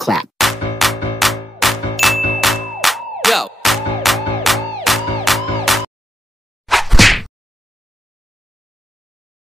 Clap. Yo.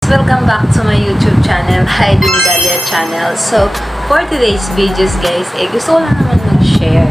Welcome back to my YouTube channel, Heidi Medalia channel. So, for today's videos guys, eh, gusto ko lang naman mag-share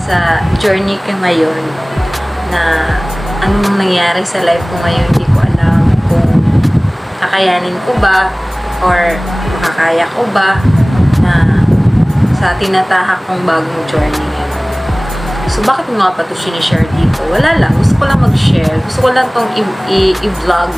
sa journey ko ngayon na anong nangyari sa life ko ngayon. Hindi ko alam kung kakayanin ko ba or makakaya ko ba sa tinatahak kong bagong journey. So, bakit mo nga pa ito sinishare dito? Wala lang. Gusto ko lang mag-share. Gusto ko lang itong i-vlog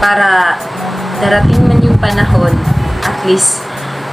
para darating man yung panahon, at least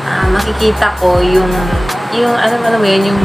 uh, makikita ko yung yung ano man mo yun, yung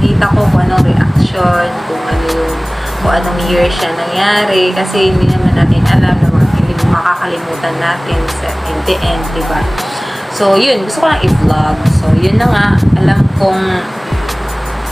makita ko kung anong reaction, kung ano yung kung anong year siya nangyari kasi hindi naman natin alam na makakalimutan natin sa in the end, di ba? So, yun. Gusto ko lang i-vlog. So, yun na nga. Alam kong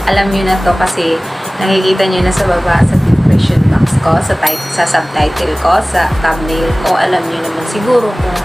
alam nyo na to kasi nakikita nyo na sa baba sa description box ko, sa, type, sa subtitle ko, sa thumbnail ko. Alam nyo naman siguro kung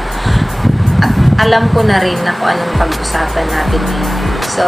alam ko na rin na kung anong pag-usapan natin ngayon. So,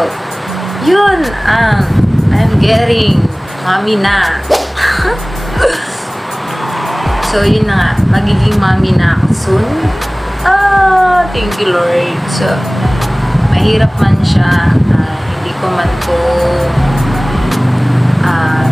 yun ang I'm getting mommy na. so, yun na nga. Magiging mommy na ako soon. Thank you Lord. So, mahirap man siya. Uh, hindi ko man to uh,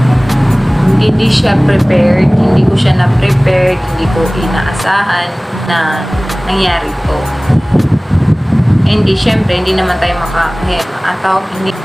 hindi siya prepared, hindi ko siya na-prepared, hindi ko inaasahan na nangyari to. Hindi, syempre, hindi naman tayo maka, ataw, hindi,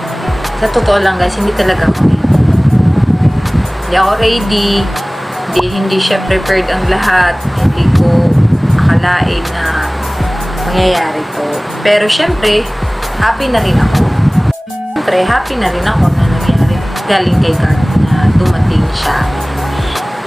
sa totoo lang guys, hindi talaga ako. Hindi ako ready, hindi, hindi siya prepared ang lahat, hindi ko akalain na mangyayari to. Pero syempre, happy na rin ako. Syempre, happy na rin ako na nangyari galing kay God na dumating siya.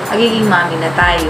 Magiging mami na tayo.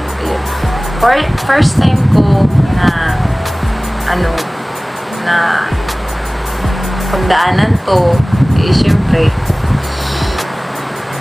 For, first time ko na ano na pagdaanan to eh syempre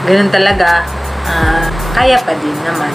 ganun talaga uh, kaya pa din naman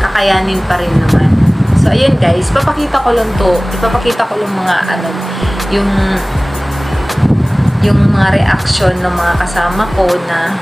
kakayanin pa rin naman so ayun guys papakita ko lang to ipapakita ko lang mga ano yung yung mga reaction ng mga kasama ko na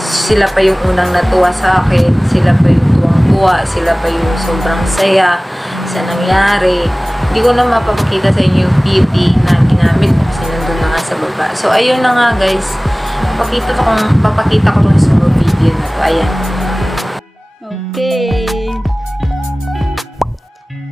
sila pa yung unang natuwa sa akin, sila pa yung tuwang-tuwa, sila pa yung sobrang saya sa nangyari. Hindi ko na mapapakita sa inyo yung PP na ginamit ko kasi nandun na nga sa baba. So, ayun na nga guys. Papakita ko, papakita ko tong small video na to. Ayan.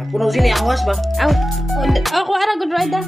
Puno sini awas ba? Aw, ako ara good rider.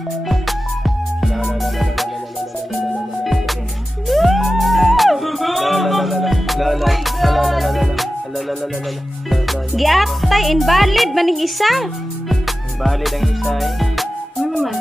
Giatay invalid maning isa. Valid ang isa eh. Ano man?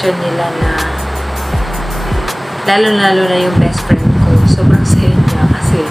Mga reaction nila na lalo-lalo na yung best friend ko. Sobrang saya niya kasi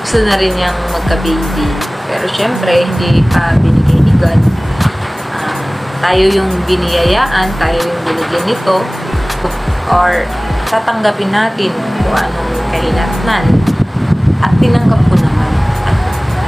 gusto na rin niyang magka-baby. Pero syempre, hindi pa binigay ni God. Ah, tayo yung biniyayaan, tayo yung binigyan nito. Or tatanggapin natin kung anong kahinatnan. At tinanggap ko naman. At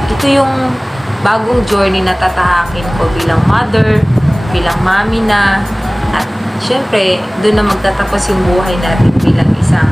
ito yung bagong journey na tatahakin ko bilang mother, bilang mami na, at syempre, doon na magtatapos yung buhay natin bilang isang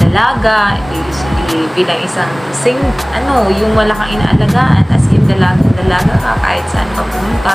dalaga, is- i- bilang isang sing, ano, yung wala kang inaalagaan, as in dalaga, dalaga ka kahit saan ka pumunta,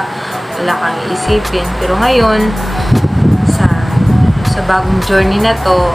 wala kang iisipin. Pero ngayon, sa sa bagong journey na to,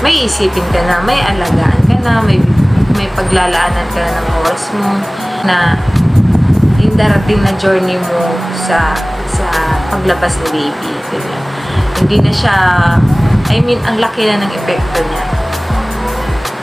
may isipin ka na, may alagaan ka na, may, may paglalaanan ka na ng oras mo, na yung darating na journey mo sa sa paglabas ni baby. Ganyan. Hindi na siya, I mean, ang laki na ng epekto niya.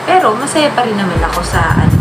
Pero masaya pa rin naman ako sa ano,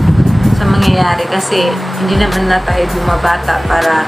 sa mangyayari kasi hindi naman na tayo bumabata para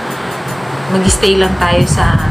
mag-stay lang tayo sa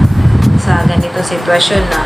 sa ganitong sitwasyon na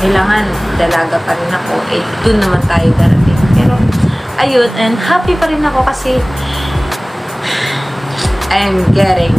kailangan dalaga pa rin ako, eh, doon naman tayo darating. Pero, ayun, and happy pa rin ako kasi I'm getting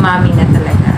mommy na talaga.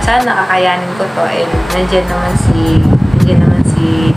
Sana kakayanin ko to and nandyan naman si nandyan naman si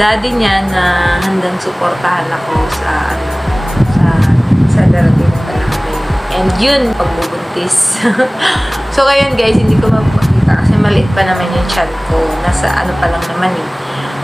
daddy niya na handang suportahan ako sa ano sa sa darating na. And yun, pagbubuntis. so, ngayon guys, hindi ko mapakita kasi maliit pa naman yung chan ko. Nasa ano pa lang naman eh.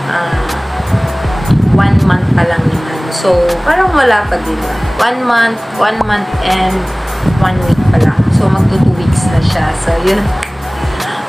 ah, one month pa lang naman. So, parang wala pa din. One month, one month and one week pa lang. So, magto two weeks na siya. So, yun.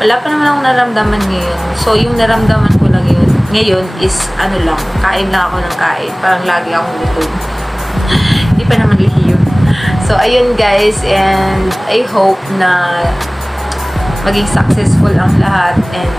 Wala pa naman akong naramdaman ngayon. So, yung naramdaman ko lang yun, ngayon is, ano lang, kain lang ako ng kain. Parang lagi akong gutom. Hindi pa naman lihiyo. So, ayun guys, and I hope na maging successful ang lahat and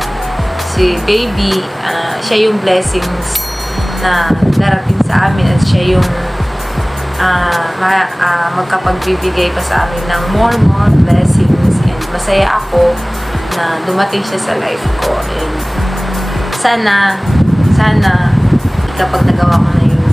si baby, ah, siya yung blessings na darating sa amin at siya yung ah, ma- ah, magkapagbibigay pa sa amin ng more more blessings and masaya ako na dumating siya sa life ko and sana sana kapag nagawa ko na yung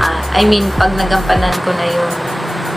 ah, I mean pag nagampanan ko na yung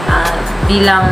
ah, bilang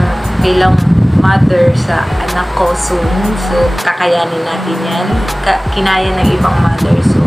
bilang mother sa anak ko soon so kakayanin natin yan Ka- kinaya ng ibang mother so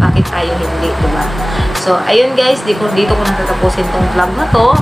bakit tayo hindi, di ba? So, ayun guys, di ko, dito ko natatapusin tong vlog na to.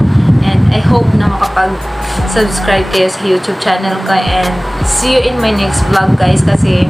And I hope na makapag-subscribe kayo sa YouTube channel ko. And see you in my next vlog guys kasi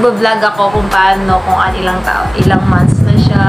vlog ako kung paano, kung an ilang ilang months na siya,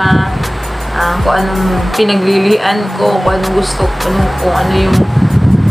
ah, kung anong pinaglilian ko, kung anong gusto ko, anong, kung ano yung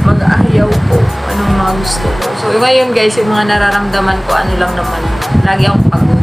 mag-aayaw ko, anong mga gusto ko. So, ngayon guys, yung mga nararamdaman ko, ano lang naman, lagi akong pagod.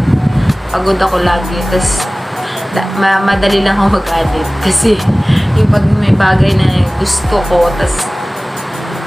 Pagod ako lagi. Tapos, da- ma- madali lang ako mag-addict. Kasi, yung pag may bagay na gusto ko, tapos,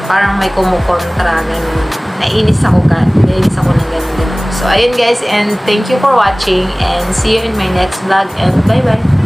parang may kumukontra, ganun. Nainis ako ka. Nainis ako ng ganun, ganun. So, ayun guys, and thank you for watching, and see you in my next vlog, and bye-bye!